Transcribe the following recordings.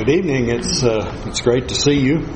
Good evening. It's uh, it's great to see you.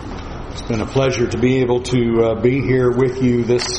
It's been a pleasure to be able to uh, be here with you this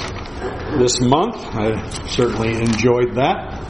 this month. I certainly enjoyed that,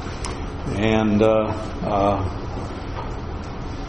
and uh, uh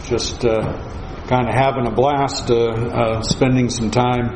just uh, kind of having a blast, uh, spending some time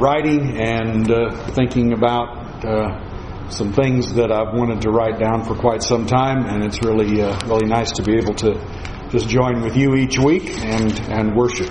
writing and thinking about some things that I've wanted to write down for quite some time, and it's really really nice to be able to just join with you each week and, and worship.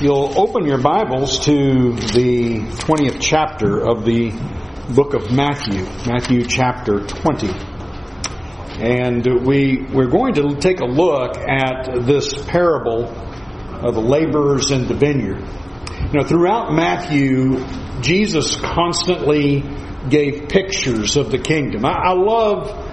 You'll open your Bibles to the 20th chapter of the book of Matthew, Matthew chapter 20. And we, we're going to take a look at this parable of the laborers in the vineyard. Know, throughout Matthew, Jesus constantly gave pictures of the kingdom. I, I love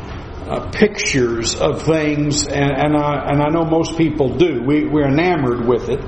uh, pictures of things, and, and, I, and I know most people do. We, we're enamored with it.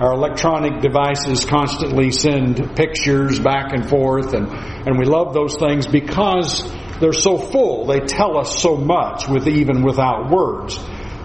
Our electronic devices constantly send pictures back and forth, and, and we love those things because they're so full. They tell us so much with even without words.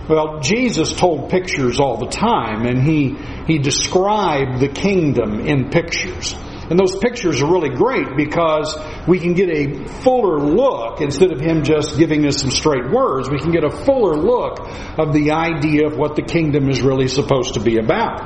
Well, Jesus told pictures all the time, and he, he described the kingdom in pictures. And those pictures are really great because we can get a fuller look instead of him just giving us some straight words. We can get a fuller look of the idea of what the kingdom is really supposed to be about.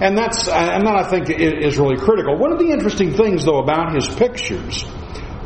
And that's, and that I think is really critical. One of the interesting things though about his pictures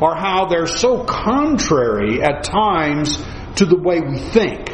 are how they're so contrary at times to the way we think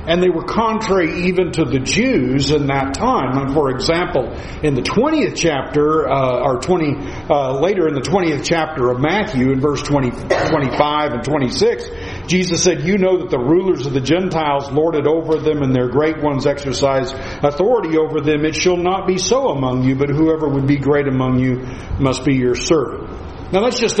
and they were contrary even to the Jews in that time. And for example, in the 20th chapter, uh, or 20, uh, later in the 20th chapter of Matthew, in verse 20, 25 and 26, Jesus said, You know that the rulers of the Gentiles lord it over them, and their great ones exercise authority over them. It shall not be so among you, but whoever would be great among you must be your servant. Now that's just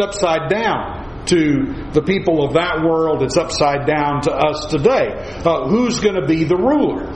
upside down to the people of that world. It's upside down to us today. Uh, who's going to be the ruler?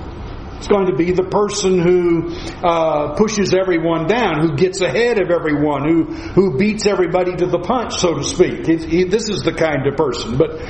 It's going to be the person who uh, pushes everyone down, who gets ahead of everyone, who who beats everybody to the punch, so to speak. It, it, this is the kind of person. But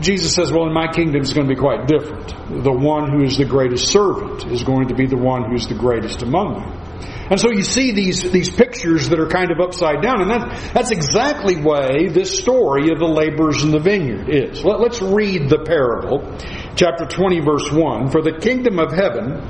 Jesus says, well, in my kingdom it's going to be quite different. The one who is the greatest servant is going to be the one who's the greatest among you. And so you see these, these pictures that are kind of upside down, and that, that's exactly way this story of the laborers in the vineyard is. Let, let's read the parable, chapter 20, verse 1. For the kingdom of heaven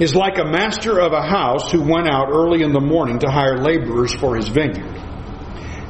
is like a master of a house who went out early in the morning to hire laborers for his vineyard.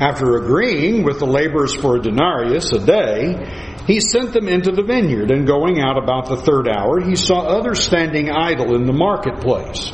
After agreeing with the laborers for a denarius a day, he sent them into the vineyard, and going out about the third hour, he saw others standing idle in the marketplace.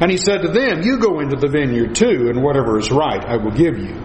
And he said to them, You go into the vineyard too, and whatever is right I will give you.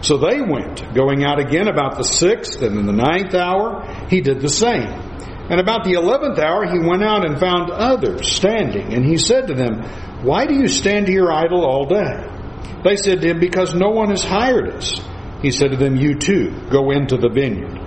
So they went, going out again about the sixth, and in the ninth hour he did the same. And about the eleventh hour he went out and found others standing, and he said to them, Why do you stand here idle all day? They said to him, Because no one has hired us. He said to them, You too, go into the vineyard.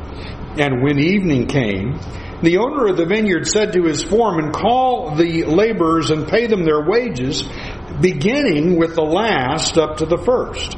And when evening came, the owner of the vineyard said to his foreman, Call the laborers and pay them their wages, beginning with the last up to the first.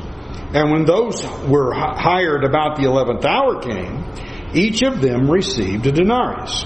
And when those were hired about the eleventh hour came, each of them received a denarius.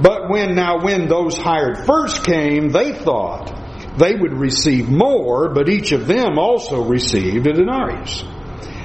But when now when those hired first came, they thought they would receive more, but each of them also received a denarius.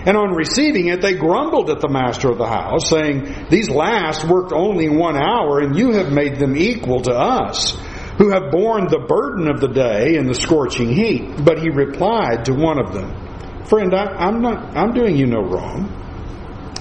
And on receiving it, they grumbled at the master of the house, saying, These last worked only one hour, and you have made them equal to us, who have borne the burden of the day and the scorching heat. But he replied to one of them, Friend, I, am not, I'm doing you no wrong.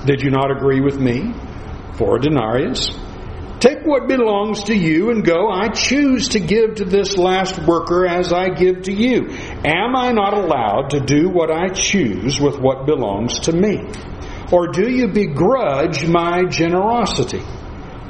Did you not agree with me for a denarius? Take what belongs to you and go. I choose to give to this last worker as I give to you. Am I not allowed to do what I choose with what belongs to me? Or do you begrudge my generosity?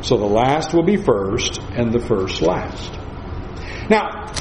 So the last will be first and the first last. Now,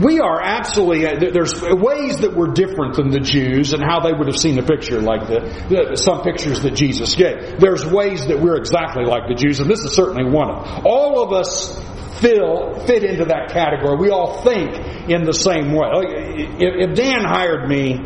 we are absolutely uh, there's ways that we're different than the Jews and how they would have seen a picture like the, the, some pictures that Jesus gave. There's ways that we're exactly like the Jews, and this is certainly one of them. All of us fill, fit into that category. We all think in the same way. If, if Dan hired me,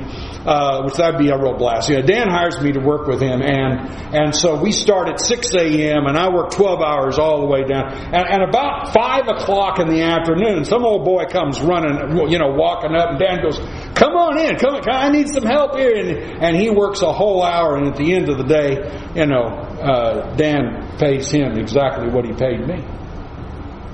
uh, which that'd be a real blast. You know, Dan hires me to work with him, and and so we start at 6 a.m. and I work 12 hours all the way down. And, and about five o'clock in the afternoon, some old boy comes running, you know, walking up, and Dan goes, "Come on in, come. On, I need some help here." And and he works a whole hour, and at the end of the day, you know, uh, Dan pays him exactly what he paid me.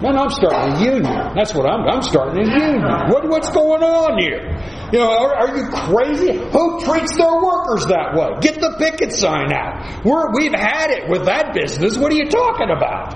Man, I'm starting a union. That's what I'm. I'm starting a union. What, what's going on here? You know, are, are, you crazy? Who treats their workers that way? Get the picket sign out. We're, we've had it with that business. What are you talking about?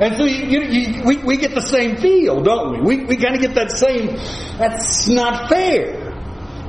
And so you, you, you, we, we get the same feel, don't we? We, we kind of get that same, that's not fair.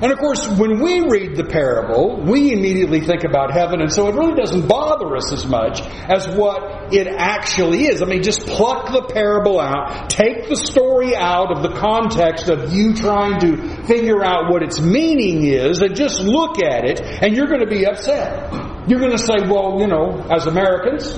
And of course, when we read the parable, we immediately think about heaven, and so it really doesn't bother us as much as what it actually is. I mean, just pluck the parable out, take the story out of the context of you trying to figure out what its meaning is, and just look at it, and you're going to be upset. You're going to say, well, you know, as Americans,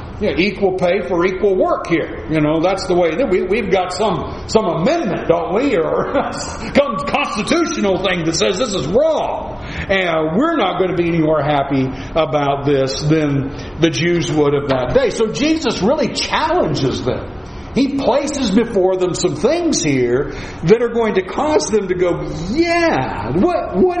you know, equal pay for equal work here. You know, that's the way that we, we've got some, some amendment, don't we? Or some constitutional thing that says this is wrong. And we're not going to be any more happy about this than the Jews would of that day. So Jesus really challenges them. He places before them some things here that are going to cause them to go, yeah, what, what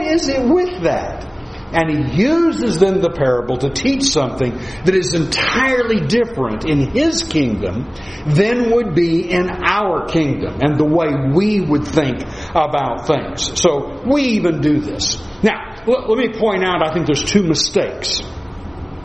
is it with that? And he uses then the parable to teach something that is entirely different in his kingdom than would be in our kingdom and the way we would think about things. So we even do this. Now, let me point out, I think there's two mistakes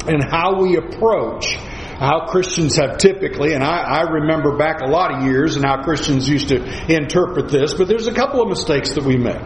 in how we approach how Christians have typically, and I, I, remember back a lot of years and how Christians used to interpret this, but there's a couple of mistakes that we make.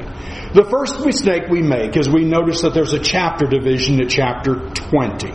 The first mistake we make is we notice that there's a chapter division at chapter 20.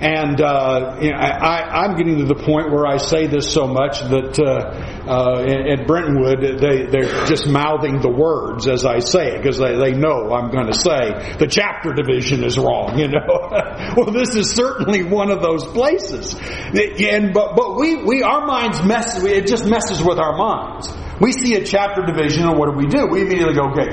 And uh, you know, I, am getting to the point where I say this so much that uh, uh, at Brentwood they, they're just mouthing the words as I say it because they, they know I'm going to say the chapter division is wrong. You know, well this is certainly one of those places. And but but we we our minds mess it just messes with our minds. We see a chapter division, and what do we do? We immediately go, okay,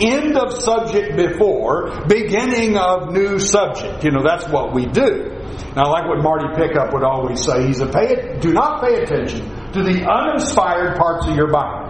end of subject before, beginning of new subject. You know, that's what we do. Now, like what Marty Pickup would always say, he said, pay it, do not pay attention to the uninspired parts of your Bible.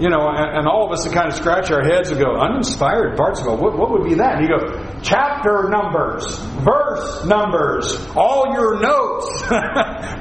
You know, and, and all of us to kind of scratch our heads and go, uninspired parts of it, what, what would be that? And you go, chapter numbers, verse numbers, all your notes,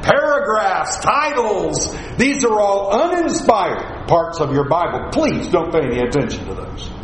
paragraphs, titles. These are all uninspired parts of your Bible. Please don't pay any attention to those.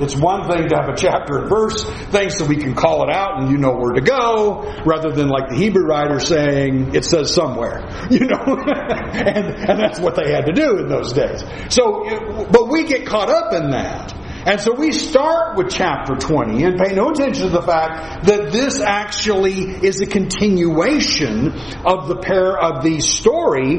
It's one thing to have a chapter and verse thing so we can call it out and you know where to go, rather than like the Hebrew writer saying it says somewhere, you know, and, and that's what they had to do in those days. So, but we get caught up in that. And so we start with chapter 20 and pay no attention to the fact that this actually is a continuation of the pair of the story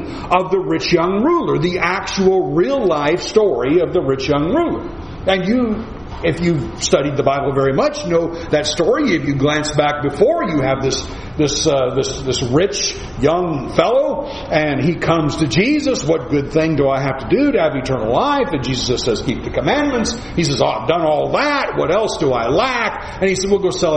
of the rich young ruler, the actual real life story of the rich young ruler. And you if you've studied the Bible very much, know that story. If you glance back before, you have this this uh, this this rich young fellow, and he comes to Jesus. What good thing do I have to do to have eternal life? And Jesus says, "Keep the commandments." He says, oh, "I've done all that. What else do I lack?" And he said, "Well, go sell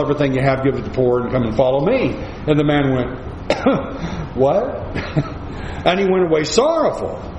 everything you have, give it to the poor, and come and follow me." And the man went, "What?" and he went away sorrowful.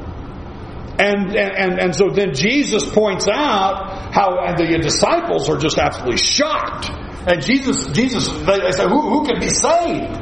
And, and, and so then Jesus points out how and the disciples are just absolutely shocked. And Jesus, Jesus, they say, who, who can be saved?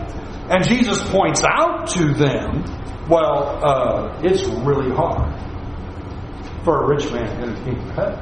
And Jesus points out to them, well, uh, it's really hard for a rich man enter the kingdom of heaven.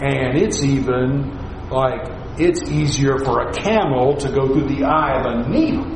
And it's even like it's easier for a camel to go through the eye of a needle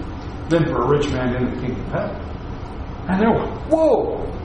than for a rich man enter the kingdom of heaven. And they're like, whoa,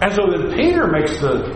and so then Peter makes the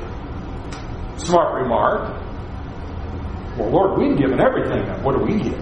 smart remark, Well, Lord, we've given everything up. What do we get?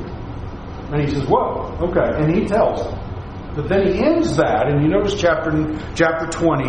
And he says, Whoa, okay. And he tells them. But then he ends that, and you notice chapter chapter 20,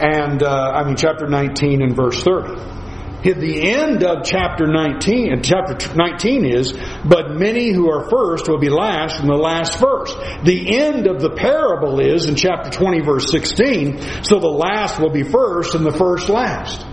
and uh, I mean chapter 19 and verse 30. The end of chapter 19, chapter 19 is, but many who are first will be last and the last first. The end of the parable is in chapter 20 verse 16, so the last will be first and the first last.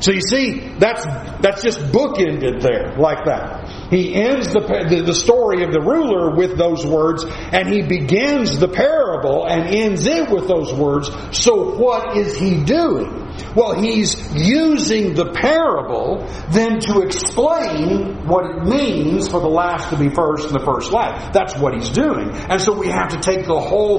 So you see, that's, that's just bookended there, like that. He ends the, the story of the ruler with those words, and he begins the parable and ends it with those words. So what is he doing? Well, he's using the parable then to explain what it means for the last to be first and the first last. That's what he's doing. And so we have to take the whole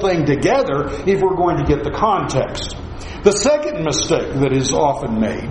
thing together if we're going to get the context. The second mistake that is often made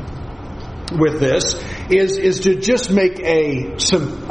with this is, is to just make a,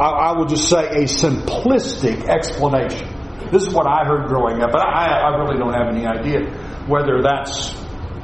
I will just say a simplistic explanation. This is what I heard growing up, but I, I really don't have any idea whether that's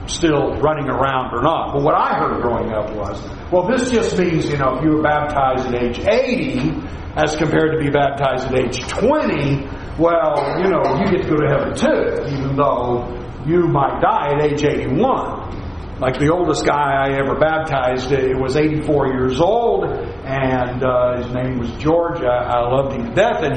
still running around or not. But what I heard growing up was, well, this just means, you know, if you were baptized at age 80 as compared to be baptized at age 20, well, you know, you get to go to heaven too, even though you might die at age 81. Like the oldest guy I ever baptized, it was 84 years old, and uh, his name was George. I, I loved him to death, and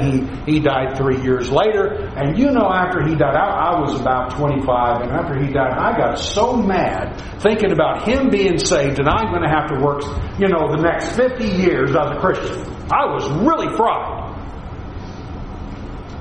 he, he died three years later. And you know, after he died, I, I was about 25, and after he died, I got so mad thinking about him being saved, and I'm going to have to work, you know, the next 50 years as a Christian. I was really fried.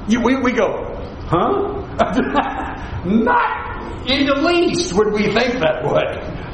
You, we, we go, huh? Not in the least would we think that way.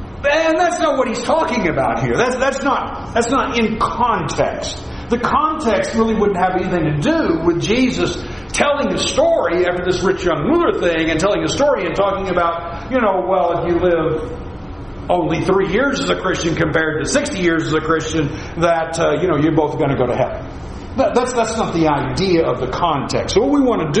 And that's not what he's talking about here. That's, that's, not, that's not in context. The context really wouldn't have anything to do with Jesus telling a story after this rich young ruler thing and telling a story and talking about, you know, well, if you live only three years as a Christian compared to 60 years as a Christian, that, uh, you know, you're both going to go to heaven. That's, that's not the idea of the context. So what we want to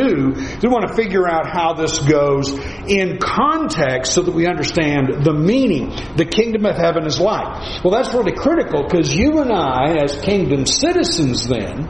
do is we want to figure out how this goes in context so that we understand the meaning. The kingdom of heaven is like. Well, that's really critical because you and I, as kingdom citizens then,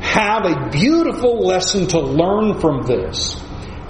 have a beautiful lesson to learn from this.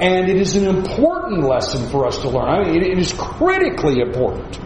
And it is an important lesson for us to learn. I mean, it is critically important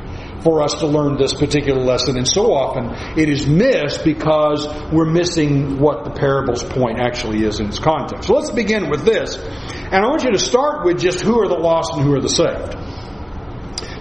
for us to learn this particular lesson. And so often it is missed because we're missing what the parable's point actually is in its context. So let's begin with this. And I want you to start with just who are the lost and who are the saved.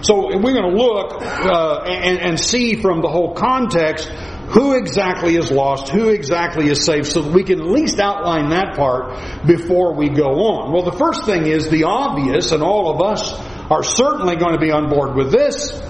So we're going to look uh, and, and see from the whole context who exactly is lost, who exactly is saved, so that we can at least outline that part before we go on. Well, the first thing is the obvious, and all of us are certainly going to be on board with this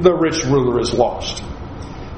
the rich ruler is lost.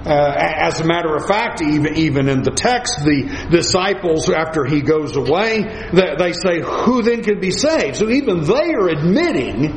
Uh, as a matter of fact, even, even in the text, the disciples, after he goes away, they, they say, who then can be saved? So even they are admitting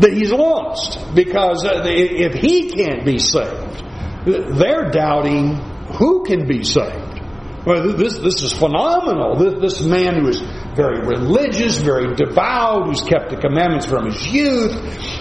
that he's lost. Because uh, if he can't be saved, they're doubting who can be saved. Well, this, this is phenomenal. This, this man who is very religious, very devout, who's kept the commandments from his youth,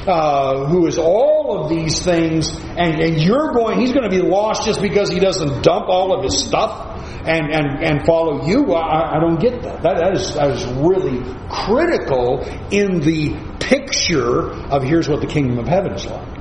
uh, who is all of these things, and, and you're going, he's going to be lost just because he doesn't dump all of his stuff and, and, and follow you. I, I don't get that. that. That is, that is really critical in the picture of here's what the kingdom of heaven is like.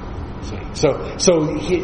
So, so he,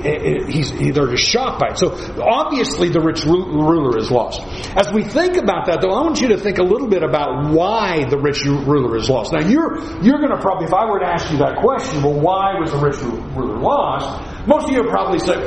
he's, he, they're just shocked by it. So obviously the rich ruler is lost. As we think about that, though, I want you to think a little bit about why the rich ruler is lost. Now, you're you're going to probably, if I were to ask you that question, well, why was the rich ruler lost? Most of you probably say,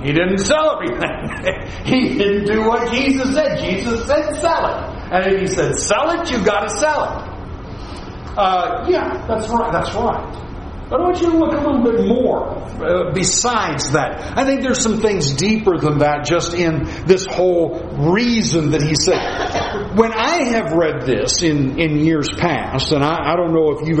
he didn't sell everything. he didn't do what Jesus said. Jesus said, sell it. And if he said, sell it, you got to sell it. Uh, yeah, that's right. That's right. But I want you to look a little bit more uh, besides that. I think there's some things deeper than that just in this whole reason that he said. When I have read this in, in years past, and I, I don't know if you've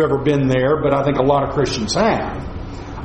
ever been there, but I think a lot of Christians have,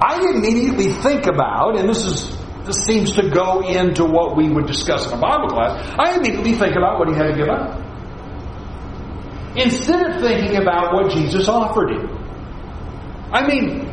I immediately think about, and this is this seems to go into what we would discuss in a Bible class, I immediately think about what he had to give up. Instead of thinking about what Jesus offered him. I mean,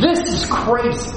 this is crazy.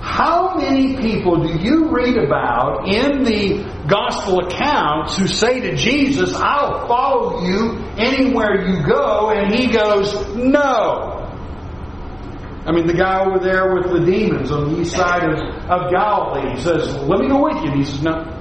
How many people do you read about in the gospel accounts who say to Jesus, I'll follow you anywhere you go, and he goes, No. I mean, the guy over there with the demons on the east side of, of Galilee says, Let me go with you. And he says, No.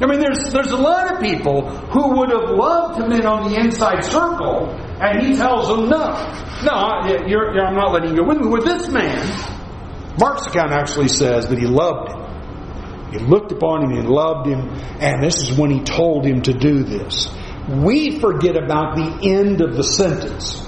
I mean, there's, there's a lot of people who would have loved him been on the inside circle, and he tells them, No, no, you're, you're, I'm not letting you go with me. With this man, Mark's account actually says that he loved him. He looked upon him and loved him, and this is when he told him to do this. We forget about the end of the sentence.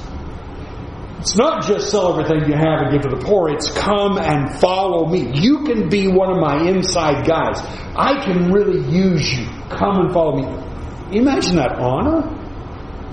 It's not just sell everything you have and give to the poor. It's come and follow me. You can be one of my inside guys. I can really use you. Come and follow me. Imagine that honor.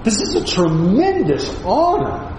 This is a tremendous honor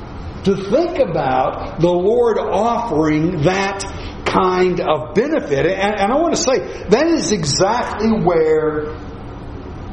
to think about the Lord offering that kind of benefit. And, and I want to say that is exactly where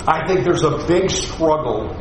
I think there's a big struggle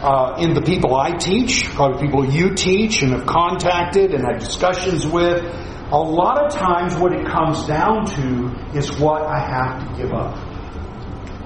uh, in the people I teach, probably people you teach and have contacted and had discussions with, a lot of times what it comes down to is what I have to give up.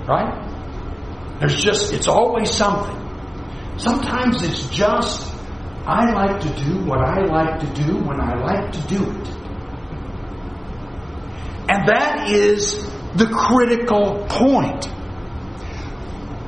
Right? There's just, it's always something. Sometimes it's just, I like to do what I like to do when I like to do it. And that is the critical point.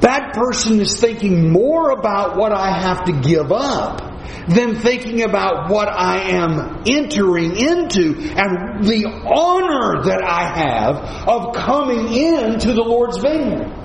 That person is thinking more about what I have to give up than thinking about what I am entering into and the honor that I have of coming into the Lord's vineyard.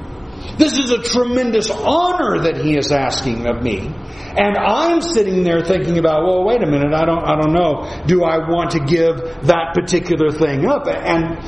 This is a tremendous honor that he is asking of me. And I'm sitting there thinking about, well, wait a minute, I don't, I don't know. Do I want to give that particular thing up? And,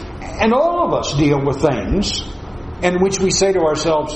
and all of us deal with things in which we say to ourselves,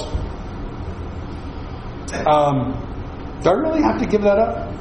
um, do I really have to give that up?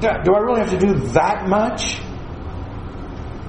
Do, do I really have to do that much?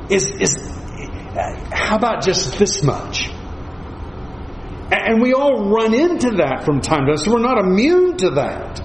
Is, is, how about just this much? And we all run into that from time to time, so we're not immune to that.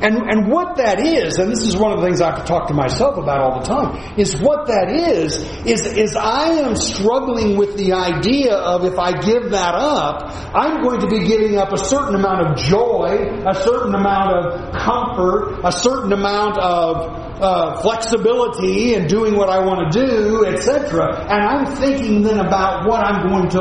And, and what that is, and this is one of the things I have to talk to myself about all the time, is what that is, is, is I am struggling with the idea of if I give that up, I'm going to be giving up a certain amount of joy, a certain amount of comfort, a certain amount of uh, flexibility and doing what I want to do, etc. And I'm thinking then about what I'm going to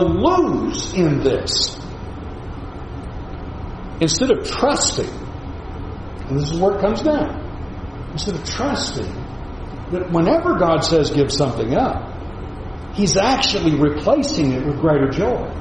lose in this. Instead of trusting and this is where it comes down. Instead of trusting that whenever God says give something up, He's actually replacing it with greater joy.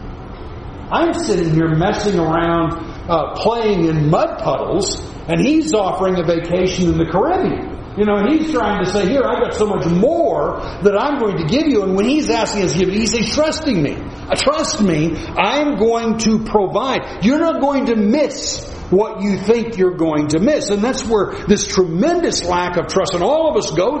I'm sitting here messing around, uh, playing in mud puddles, and He's offering a vacation in the Caribbean. You know, he's trying to say, here, I've got so much more that I'm going to give you. And when he's asking us to give it, he's trusting me. Trust me, I'm going to provide. You're not going to miss what you think you're going to miss. And that's where this tremendous lack of trust, and all of us go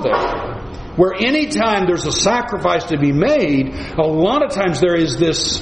there, where anytime there's a sacrifice to be made, a lot of times there is this,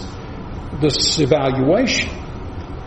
this evaluation.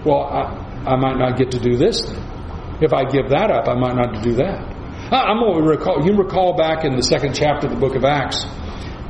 Well, I, I might not get to do this. If I give that up, I might not do that. Uh, I'm going to recall, you recall back in the second chapter of the book of Acts,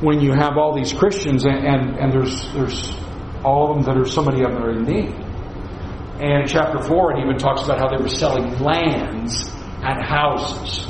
when you have all these Christians and, and, and there's, there's all of them that are somebody of them are in need. And chapter 4, it even talks about how they were selling lands and houses.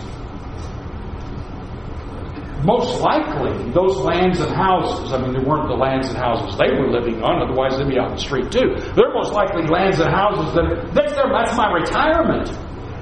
Most likely, those lands and houses, I mean, they weren't the lands and houses they were living on, otherwise they'd be out in the street too. They're most likely lands and houses that, that's, their, that's my retirement.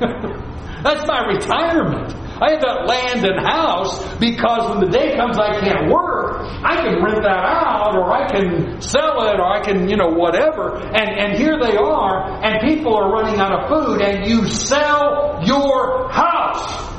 that's my retirement. I have that land and house because when the day comes I can't work, I can rent that out or I can sell it or I can, you know, whatever. And, and here they are and people are running out of food and you sell your house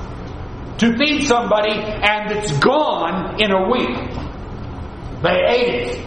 to feed somebody and it's gone in a week. They ate it.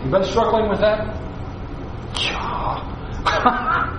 Anybody struggling with that?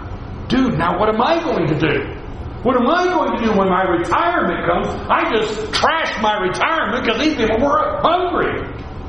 Dude, now what am I going to do? What am I going to do when my retirement comes? I just trash my retirement because these people were hungry.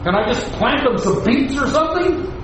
Can I just plant them some beets or something?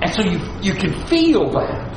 And so you, you can feel that.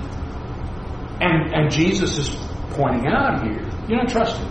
And, and Jesus is pointing out here, you're not trusting.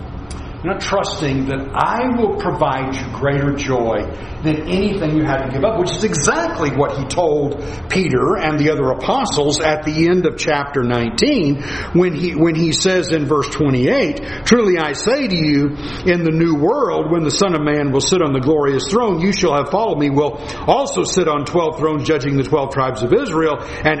Not trusting that I will provide you greater joy than anything you had to give up, which is exactly what he told Peter and the other apostles at the end of chapter 19 when he, when he says in verse 28, Truly I say to you, in the new world, when the Son of Man will sit on the glorious throne, you shall have followed me, will also sit on twelve thrones judging the twelve tribes of Israel, and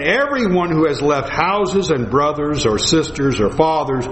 everyone who has left houses and brothers or sisters or fathers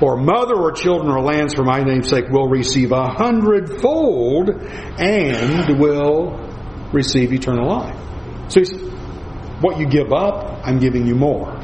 or mother or children or lands for my name's sake will receive a hundredfold and will receive eternal life. So he said, what you give up, I'm giving you more.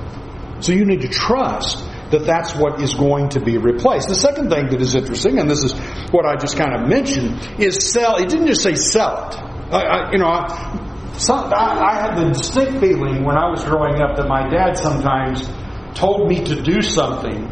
So you need to trust that that's what is going to be replaced. The second thing that is interesting, and this is what I just kind of mentioned, is sell. It didn't just say sell it. I, I, you know, I, some, I had the distinct feeling when I was growing up that my dad sometimes told me to do something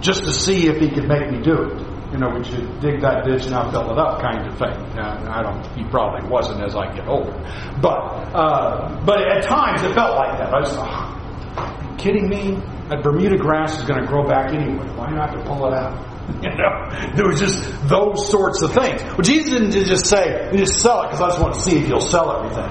just to see if he could make me do it. You know, would you dig that ditch and I'll fill it up kind of thing. Uh, I don't, he probably wasn't as I get older. But, uh, but at times it felt like that. I was, oh, kidding me? That Bermuda grass is going to grow back anyway. Why not to pull it out? You know, there was just those sorts of things. Well, Jesus didn't just say, just sell it because I just want to see if you'll sell everything.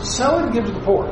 Sell it and give to the poor.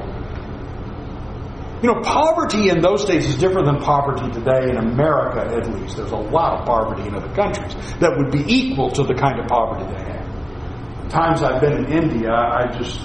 You know, poverty in those days is different than poverty today in America, at least. There's a lot of poverty in other countries that would be equal to the kind of poverty they have. Times I've been in India, I just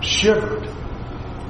shivered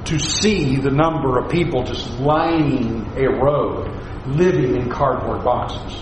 to see the number of people just lining a road, living in cardboard boxes.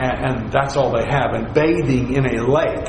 And, and that's all they have, and bathing in a lake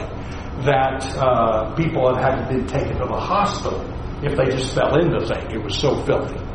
that uh, people have had to be taken to the hospital if they just fell into things. It was so filthy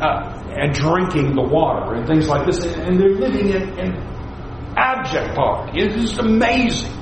uh, and drinking the water and things like this. And they're living in, in abject poverty. It's just amazing.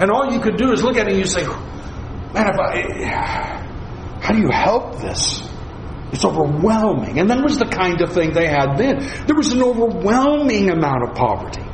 And all you could do is look at it and you say, man, if I, how do you help this? It's overwhelming. And that was the kind of thing they had then. There was an overwhelming amount of poverty.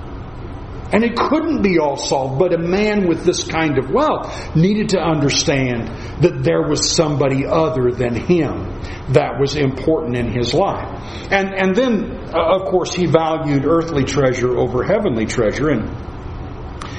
And it couldn't be all solved, but a man with this kind of wealth needed to understand that there was somebody other than him that was important in his life. And, and then, uh, of course, he valued earthly treasure over heavenly treasure, and,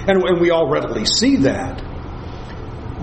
and, and we all readily see that.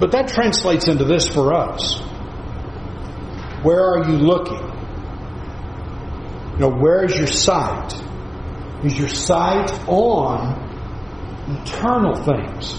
But that translates into this for us. Where are you looking? You know, where is your sight? Is your sight on eternal things.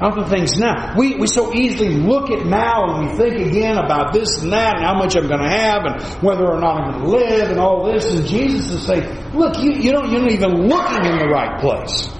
Not the things now. We, we so easily look at now and we think again about this and that and how much I'm going to have and whether or not I'm going to live and all this. And Jesus is saying, look, you, you don't, you're not even looking in the right place.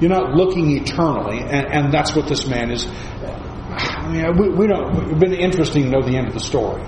You're not looking eternally. And, and that's what this man is. I mean, we, we don't, it's been interesting to know the end of the story.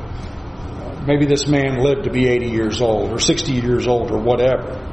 Maybe this man lived to be 80 years old or 60 years old or whatever.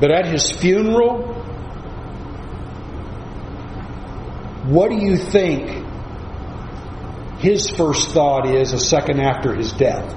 But at his funeral, What do you think his first thought is a second after his death?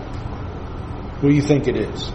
What do you think it is?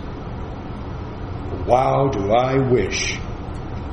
Wow, do I wish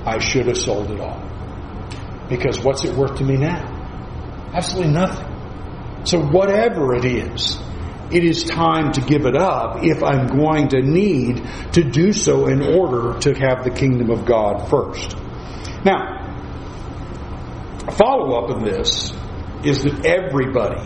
I should have sold it all. Because what's it worth to me now? Absolutely nothing. So whatever it is, it is time to give it up if I'm going to need to do so in order to have the kingdom of God first. Now, follow up of this is that everybody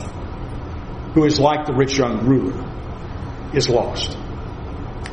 who is like the rich young ruler is lost.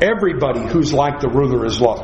Everybody who's like the ruler is lost.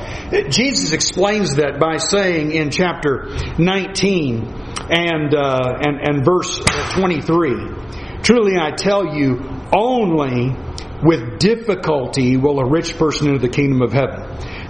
Jesus explains that by saying in chapter 19 and, uh, and, and verse 23, Truly I tell you, only with difficulty will a rich person enter the kingdom of heaven.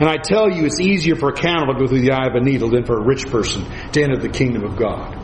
And I tell you, it's easier for a camel to go through the eye of a needle than for a rich person to enter the kingdom of God.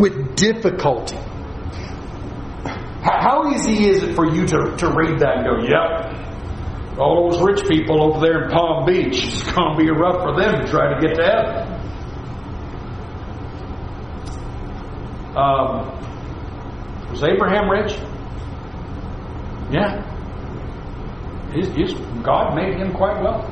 With difficulty. How easy is it for you to, to read that and go, yep, all those rich people over there in Palm Beach, it's going to be rough for them to try to get to heaven. Um, was Abraham rich? Yeah. His, his, God made him quite well.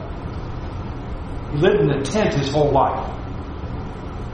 He lived in a tent his whole life.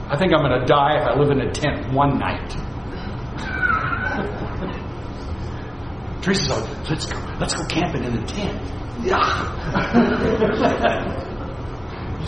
I think I'm going to die if I live in a tent one night. Teresa's like, let's go, let's go camping in a tent. Yeah.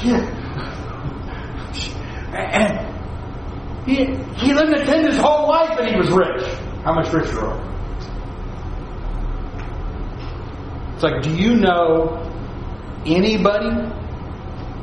yeah. And He, he lived in a tent his whole life and he was rich. How much richer are you? It's like, do you know anybody?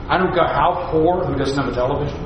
I don't care how poor who doesn't have a television.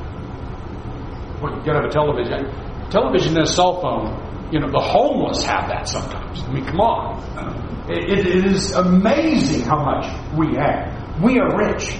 Well, you gotta have a television. Television and a cell phone. You know, the homeless have that sometimes. I mean, come on. it, it is amazing how much we have. We are rich.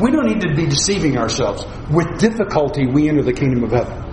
We don't need to be deceiving ourselves. With difficulty, we enter the kingdom of heaven.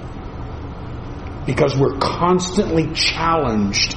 Because we're constantly challenged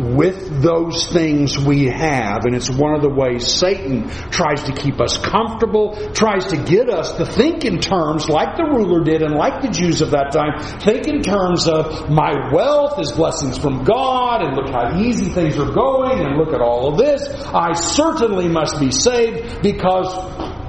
with those things we have. And it's one of the ways Satan tries to keep us comfortable, tries to get us to think in terms like the ruler did and like the Jews of that time, think in terms of my wealth is blessings from God and look how easy things are going and look at all of this. I certainly must be saved because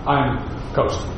I'm coasting.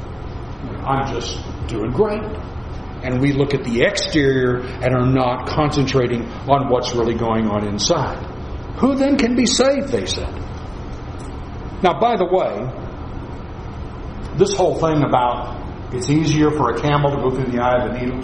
I'm just doing great and we look at the exterior and are not concentrating on what's really going on inside. Who then can be saved, they said. Now, by the way, this whole thing about it's easier for a camel to go through the eye of a needle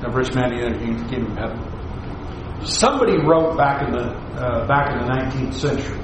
than rich man to enter the kingdom of heaven. Somebody wrote back in the uh, back in the 19th century,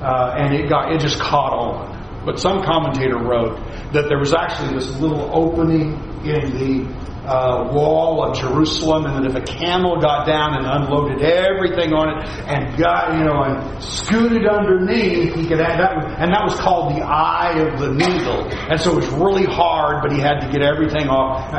uh, and it got it just caught on. But some commentator wrote that there was actually this little opening in the uh, wall of Jerusalem, and that if a camel got down and unloaded everything on it and got, you know, and scooted underneath, he could and that was called the eye of the needle. And so it was really hard, but he had to get everything off.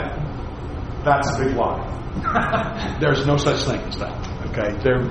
That's a big lie. There's no such thing as that. Okay, there.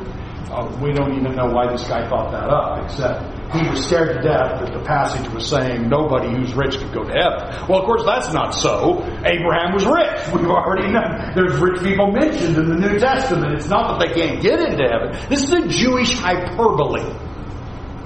Uh, we don't even know why this guy thought that up, except he was scared to death that the passage was saying nobody who's rich could go to heaven. Well, of course, that's not so. Abraham was rich. We've already known. There's rich people mentioned in the New Testament. It's not that they can't get into heaven. This is a Jewish hyperbole.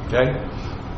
Okay?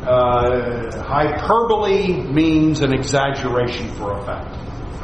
Uh, hyperbole means an exaggeration for effect.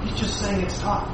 He's just saying it's tough.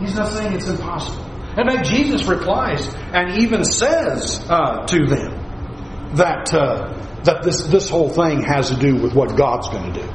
He's not saying it's impossible. And then Jesus replies and even says uh, to them that uh, that this, this whole thing has to do with what God's going to do.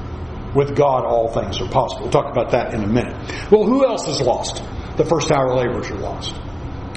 With God, all things are possible. We'll talk about that in a minute. Well, who else is lost? The first hour laborers are lost.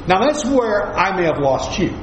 Now, that's where I may have lost you.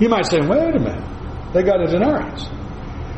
You might say, wait a minute, they got a denarius.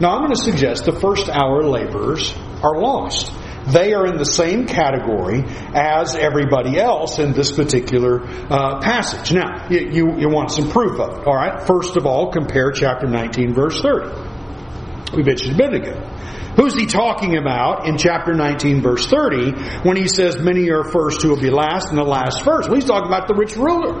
Now, I'm going to suggest the first hour laborers are lost they are in the same category as everybody else in this particular uh, passage. Now, you, you, you want some proof of it. All right. First of all, compare chapter 19, verse 30. We mentioned a ago. Who's he talking about in chapter 19, verse 30, when he says, Many are first who will be last, and the last first? Well, he's talking about the rich ruler.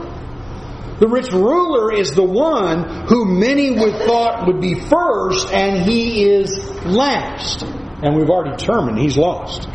The rich ruler is the one who many would thought would be first, and he is last and we've already determined he's lost.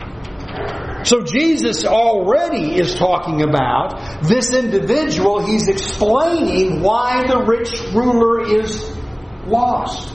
So Jesus already is talking about this individual. He's explaining why the rich ruler is lost.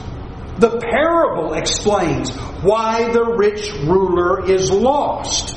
The parable explains why the rich ruler is lost.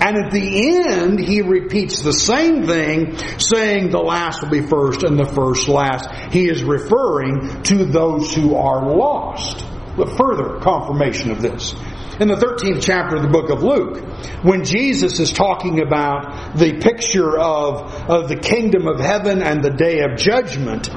And at the end, he repeats the same thing, saying the last will be first and the first last. He is referring to those who are lost further confirmation of this. In the 13th chapter of the book of Luke, when Jesus is talking about the picture of, of the kingdom of heaven and the day of judgment,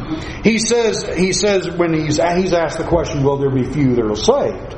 he says, he says when he's, he's asked the question, will there be few that are saved?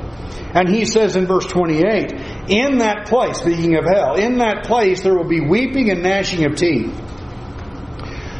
And he says in verse 28, in that place, speaking of hell, in that place there will be weeping and gnashing of teeth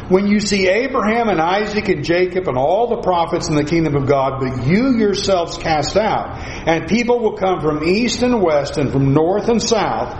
when you see Abraham and Isaac and Jacob and all the prophets in the kingdom of God, but you yourselves cast out, and people will come from east and west and from north and south,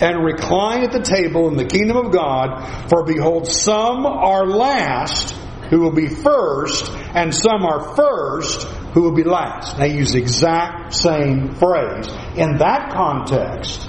and recline at the table in the kingdom of God, for behold, some are last who will be first, and some are first who will be last. They use the exact same phrase. In that context,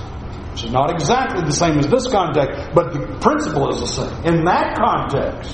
which is not exactly the same as this context, but the principle is the same. In that context,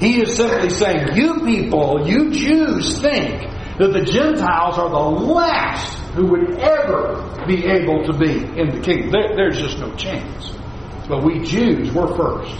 he is simply saying, you people, you Jews think that the Gentiles are the last who would ever be able to be in the kingdom. There, there's just no chance. But we Jews, we're first.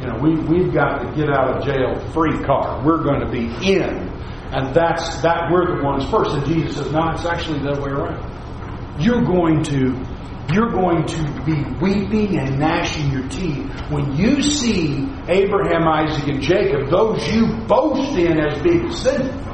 You know, we, we've got to get out of jail free card. We're going to be in. And that's that we're the ones first. And Jesus says, no, it's actually the other way around. You're going to you're going to be weeping and gnashing your teeth when you see Abraham, Isaac, and Jacob, those you boast in as being descendants.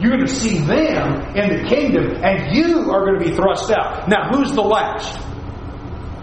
You're going to see them in the kingdom, and you are going to be thrust out. Now, who's the last?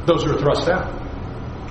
Those who are thrust out.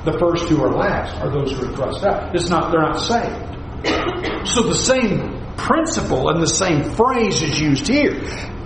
The first who are last are those who are thrust out. It's not they're not saved. So the same principle and the same phrase is used here.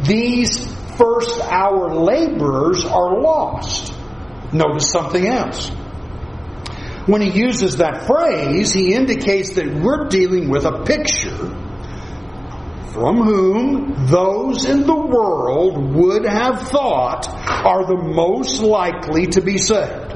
These first hour laborers are lost. Notice something else. When he uses that phrase, he indicates that we're dealing with a picture from whom those in the world would have thought are the most likely to be saved.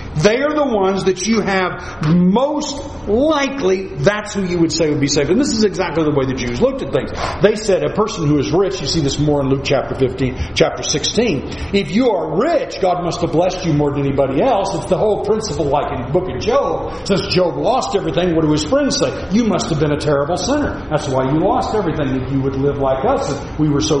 They are the ones that you have most likely, that's who you would say would be saved. And this is exactly the way the Jews looked at things. They said a person who is rich, you see this more in Luke chapter 15, chapter 16. If you are rich, God must have blessed you more than anybody else. It's the whole principle like in the book of Job. Since Job lost everything, what do his friends say? You must have been a terrible sinner. That's why you lost everything. If you would live like us, and we were so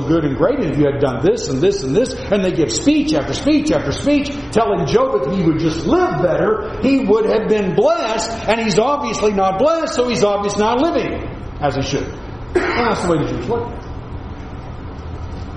good and great, and if you had done this and this and this, and they give speech after speech after speech, telling Job if he would just live better, he would have been blessed, and he's obviously not blessed, so he's obviously not living as he should. And that's the way the Jews look.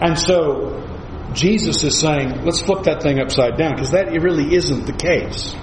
And so, Jesus is saying, let's flip that thing upside down, because that really isn't the case.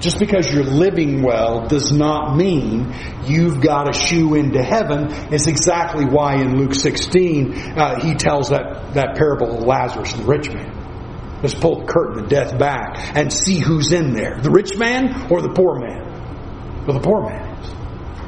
Just because you're living well does not mean you've got a shoe into heaven. It's exactly why in Luke 16 uh, he tells that, that parable of Lazarus and the rich man. Let's pull the curtain of death back and see who's in there. The rich man or the poor man? Well, the poor man is.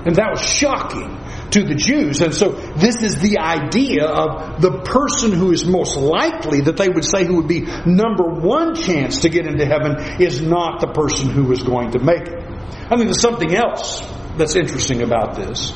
And that was shocking to the Jews. And so this is the idea of the person who is most likely that they would say who would be number one chance to get into heaven is not the person who is going to make it. I think there's something else that's interesting about this.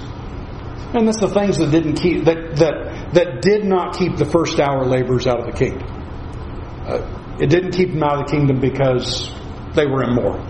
And that's the things that didn't keep that that that did not keep the first hour laborers out of the kingdom. Uh, it didn't keep them out of the kingdom because they were immoral.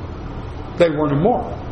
They weren't immoral.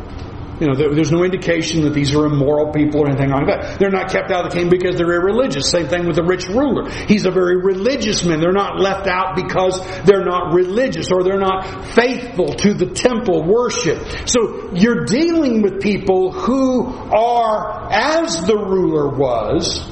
You know, there's no indication that these are immoral people or anything like that. They're not kept out of the kingdom because they're irreligious. Same thing with the rich ruler. He's a very religious man. They're not left out because they're not religious or they're not faithful to the temple worship. So you're dealing with people who are, as the ruler was,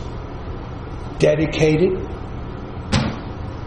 dedicated,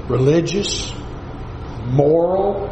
religious, moral,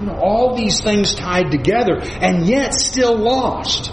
you know, all these things tied together, and yet still lost.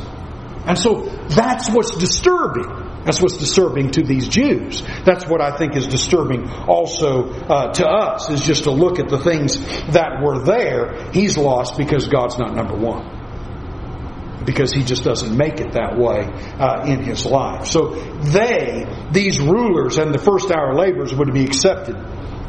And so that's what's disturbing. That's what's disturbing to these Jews. That's what I think is disturbing also uh, to us, is just to look at the things that were there. He's lost because God's not number one. Because he just doesn't make it that way uh, in his life. So they, these rulers and the first hour laborers would be accepted.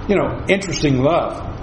You know, interesting love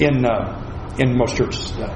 in uh, in most churches today.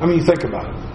I mean, you think about it.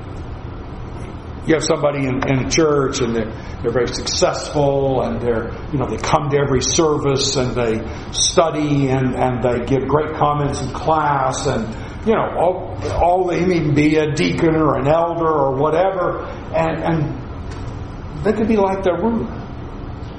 You have somebody in, in a church and they're, they're very successful and they're, you know, they come to every service and they study and, and they give great comments in class and, you know, all, all they may be a deacon or an elder or whatever and, and they could be like their ruler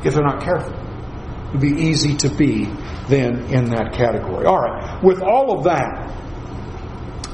if they're not careful. It would be easy to be then in that category. All right. With all of that,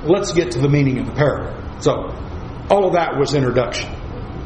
let's get to the meaning of the parable. So, all of that was introduction,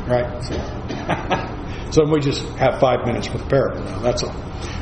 right? so we just have five minutes for the parable now. That's all.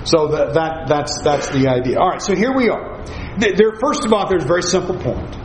So that, that that's that's the idea. All right. So here we are. There, first of all, there's a very simple point.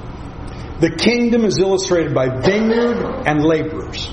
The kingdom is illustrated by vineyard and laborers.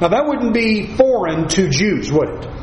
Now that wouldn't be foreign to Jews, would it?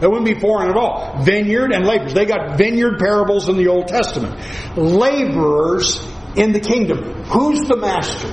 That wouldn't be foreign at all. Vineyard and laborers. They got vineyard parables in the Old Testament. Laborers in the kingdom. Who's the master?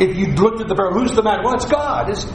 If you looked at the parable, who's the master? Well, it's God, isn't?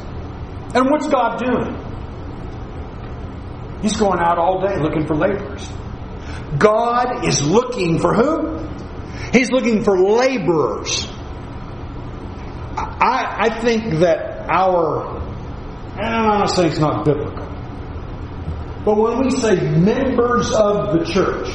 And what's God doing? He's going out all day looking for laborers. God is looking for who? He's looking for laborers. I, I think that our, and I'm not saying it's not biblical, but when we say members of the church,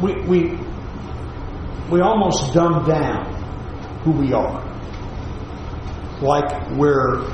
we, we, we almost dumb down who we are. Like we're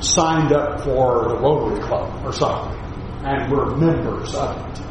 signed up for the Rotary Club or something, and we're members of it.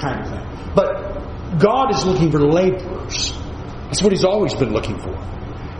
kind of thing. But God is looking for laborers. That's what He's always been looking for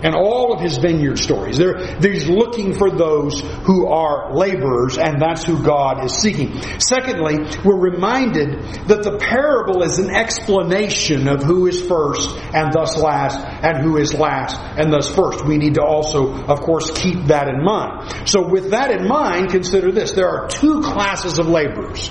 and all of his vineyard stories. They're, he's looking for those who are laborers, and that's who God is seeking. Secondly, we're reminded that the parable is an explanation of who is first and thus last, and who is last and thus first. We need to also, of course, keep that in mind. So with that in mind, consider this. There are two classes of laborers.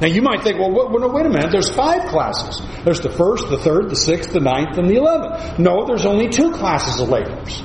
Now you might think, well, wait a minute, there's five classes. There's the first, the third, the sixth, the ninth, and the eleventh. No, there's only two classes of laborers.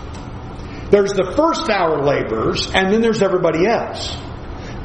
There's the first hour laborers, and then there's everybody else.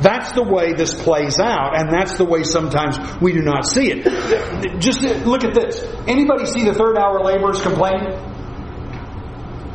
That's the way this plays out, and that's the way sometimes we do not see it. Just look at this. Anybody see the third hour laborers complaining?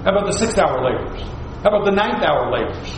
How about the sixth hour laborers? How about the ninth hour laborers?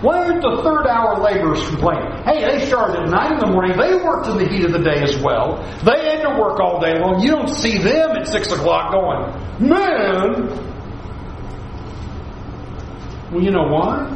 Why aren't the third hour laborers complaining? Hey, they started at 9 in the morning. They worked in the heat of the day as well. They had to work all day long. You don't see them at 6 o'clock going, man. Well, you know why?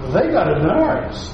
Well, they got a nice.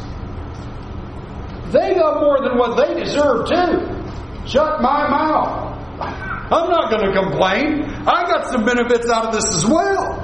They got more than what they deserve, too. Shut my mouth. I'm not going to complain. I got some benefits out of this as well.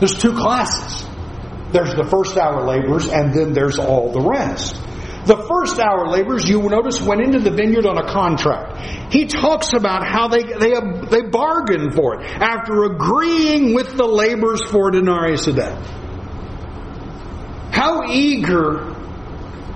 There's two classes. There's the first hour laborers, and then there's all the rest. The first hour laborers, you will notice, went into the vineyard on a contract. He talks about how they, they, they bargained for it after agreeing with the laborers for a denarius a day. How eager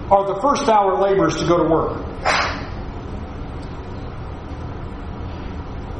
are the first hour laborers to go to work?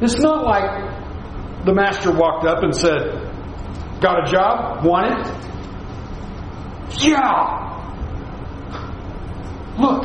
It's not like the master walked up and said, Got a job? Want it? Yeah! Look,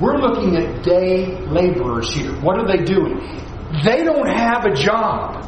we're looking at day laborers here. What are they doing? They don't have a job.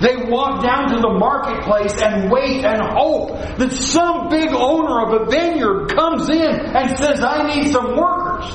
They walk down to the marketplace and wait and hope that some big owner of a vineyard comes in and says, I need some workers.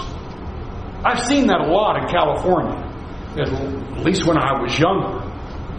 I've seen that a lot in California, at least when I was younger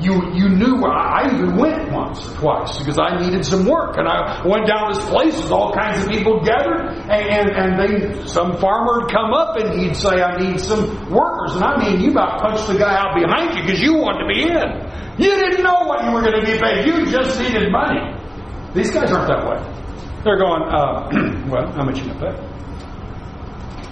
you you knew I even went once or twice because I needed some work and I went down to this place all kinds of people gathered and, and, and they some farmer would come up and he'd say I need some workers and I mean you about punched the guy out behind you because you wanted to be in. You didn't know what you were going to be paid. You just needed money. These guys aren't that way. They're going, uh, well, how much you going to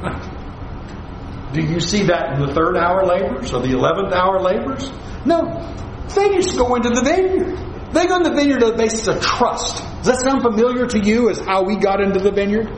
pay? Do you see that in the third hour laborers or the eleventh hour laborers? No. They just go into the vineyard. They go in the vineyard on the basis of trust. Does that sound familiar to you as how we got into the vineyard?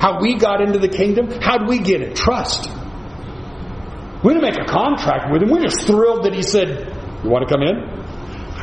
How we got into the kingdom? How did we get it? Trust. We didn't make a contract with him. We're just thrilled that he said, You want to come in?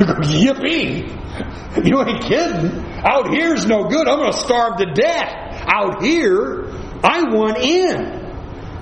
Yippee! You ain't kidding. Out here's no good. I'm going to starve to death. Out here, I want in.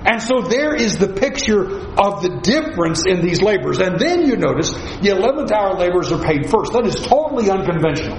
And so there is the picture of the difference in these laborers. And then you notice the 11th hour laborers are paid first. That is totally unconventional.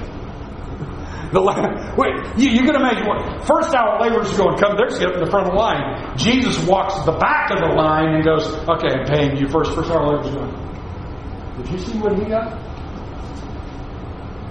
The, wait, you, you can imagine what first hour laborers are going, come, they're sitting in the front of the line. Jesus walks the back of the line and goes, okay, I'm paying you first. First hour laborers going, did you see what he got?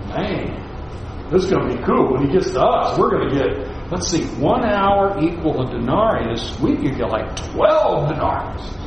Man, this is going to be cool. When he gets to us, we're going to get let's see, one hour equal a denarius, we could get like 12 denarius.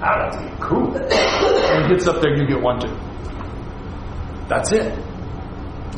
That'd be cool. and gets up there, you get one too. That's it.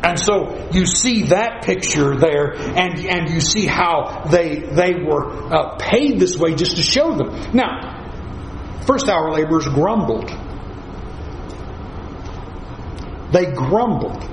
And so you see that picture there, and, and you see how they, they were uh, paid this way just to show them. Now, first hour laborers grumbled. They grumbled.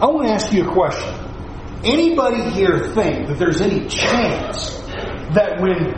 I want to ask you a question anybody here think that there's any chance that when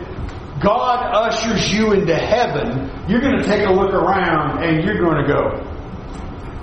God ushers you into heaven, you're going to take a look around and you're going to go,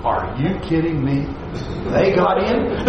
Are you kidding me? They got in?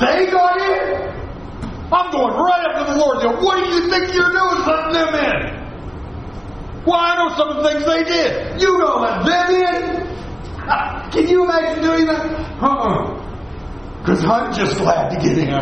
they got in? I'm going right up to the Lord. What do you think you're doing letting them in? Well, I know some of the things they did. You don't let them in? Can you imagine doing that? Uh-uh. Because I'm just glad to get in.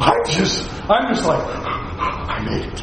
I'm just, I'm just like, I made it.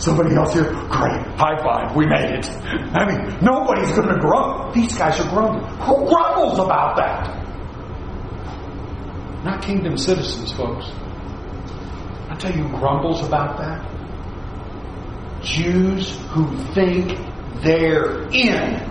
Somebody else here, great, high five, we made it. I mean, nobody's going to grumble. These guys are grumbling. Who grumbles about that? Not kingdom citizens, folks. I'll tell you grumbles about that. Jews who think they're in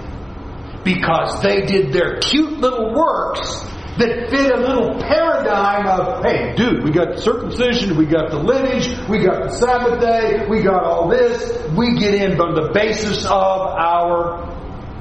because they did their cute little works that fit a little paradigm of, hey, dude, we got circumcision, we got the lineage, we got the Sabbath day, we got all this. We get in on the basis of our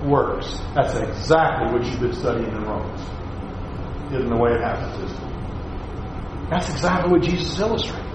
works. That's exactly what you've been studying in Romans. Isn't the way it happens, is? That's exactly what Jesus illustrated.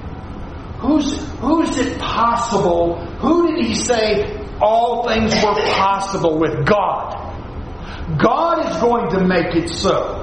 Who's, who's it possible? Who did he say all things were possible with God? God is going to make it so.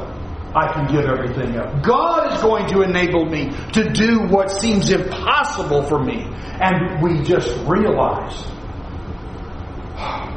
I can give everything up. God is going to enable me to do what seems impossible for me. And we just realize.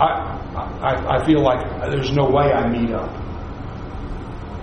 I, I, I feel like there's no way I meet up.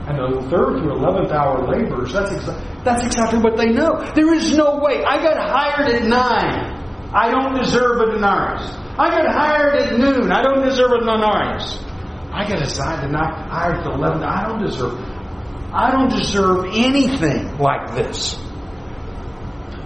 And the third through eleventh hour laborers, that's, exa- that's exactly what they know. There is no way. I got hired at nine. I don't deserve a denarius. I got hired at noon. I don't deserve a denarius. I got assigned to nine, hired the eleven. I don't deserve. I don't deserve anything like this.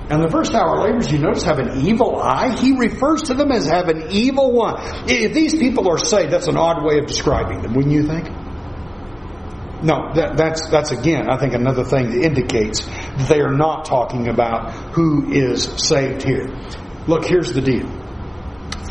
And the first hour laborers, you notice, have an evil eye. He refers to them as have an evil one. If these people are saved, that's an odd way of describing them, wouldn't you think? No, that, that's that's again, I think another thing that indicates that they are not talking about who is saved here. Look, here's the deal.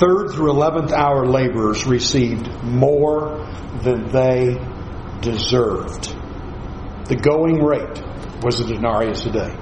Third through eleventh hour laborers received more than they deserved. The going rate was a denarius a day.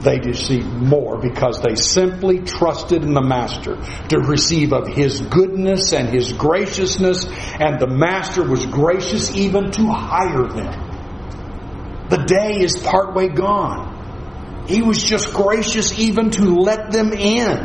They received more because they simply trusted in the Master to receive of His goodness and His graciousness, and the Master was gracious even to hire them. The day is partway gone. He was just gracious even to let them in.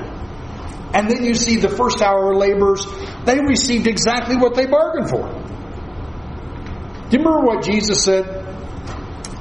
And then you see the first hour laborers, they received exactly what they bargained for. Do you remember what Jesus said?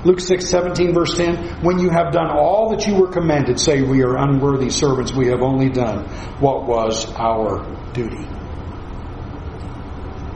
Luke 6, 17, verse 10. When you have done all that you were commanded, say, We are unworthy servants, we have only done what was our duty.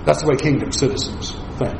That's the way kingdom citizens think.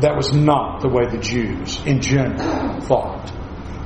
That was not the way the Jews in general thought.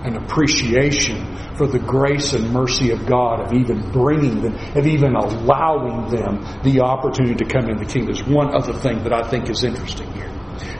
An appreciation for the grace and mercy of God of even bringing them, of even allowing them the opportunity to come into the kingdom. There's one other thing that I think is interesting here.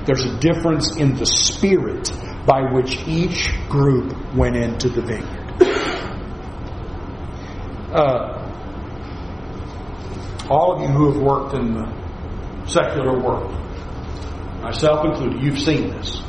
There's a difference in the spirit by which each group went into the vineyard. Uh, all of you who have worked in the secular world, myself included, you've seen this.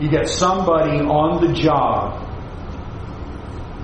You get somebody on the job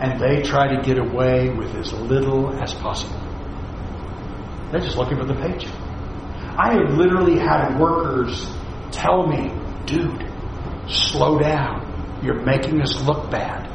and they try to get away with as little as possible. They're just looking for the paycheck. I have literally had workers tell me, dude, slow down. You're making us look bad.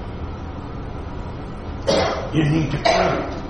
You need to quit.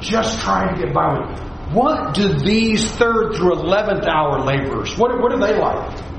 Just trying to get by with it. What do these third through eleventh hour laborers, what, what are they like?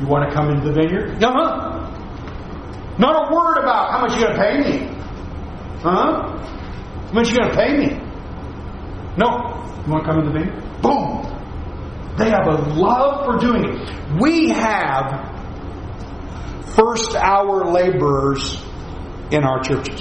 You want to come into the vineyard? Uh-huh. Not a word about how much you're going to pay me. Huh? How much you're going to pay me? No. You want to come into the vineyard? Boom. They have a love for doing it. We have first hour laborers in our churches.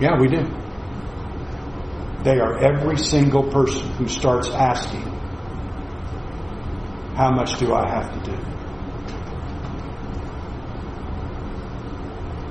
Yeah, we do. They are every single person who starts asking, How much do I have to do?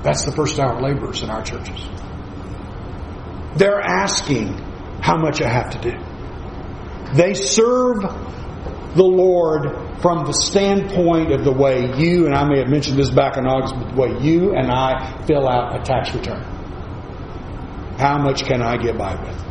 That's the first hour laborers in our churches. They're asking how much I have to do. They serve the Lord from the standpoint of the way you, and I may have mentioned this back in August, but the way you and I fill out a tax return. How much can I get by with?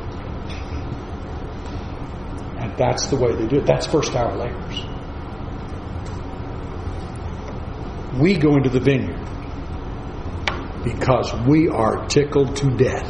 And that's the way they do it. That's first hour laborers. We go into the vineyard because we are tickled to death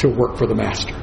to work for the Master.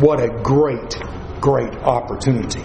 What a great, great opportunity.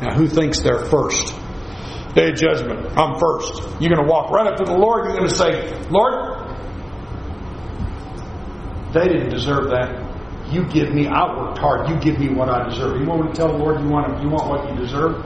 Now, who thinks they're first? Day of judgment, I'm first. You're going to walk right up to the Lord. You're going to say, Lord, they didn't deserve that. You give me, I worked hard. You give me what I deserve. You want me to tell the Lord you want, you want what you deserve?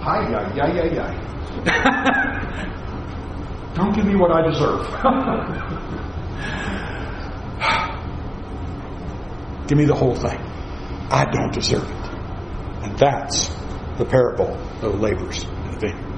Hi, yeah, yeah, yeah, yeah. Don't give me what I deserve. give me the whole thing. I don't deserve it. And that's the parable of laborers in the vineyard.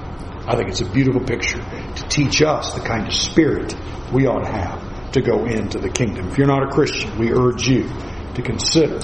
I think it's a beautiful picture to teach us the kind of spirit we ought to have to go into the kingdom. If you're not a Christian, we urge you to consider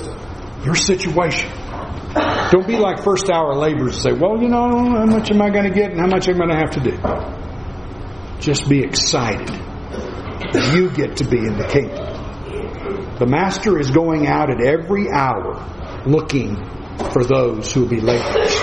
your situation. Don't be like first hour laborers and say, well, you know, how much am I going to get and how much am I going to have to do? Just be excited. That you get to be in the kingdom. The master is going out at every hour looking for those who will be laborers.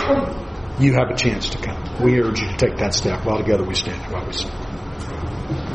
You have a chance to come. We urge you to take that step while together we stand while we sing.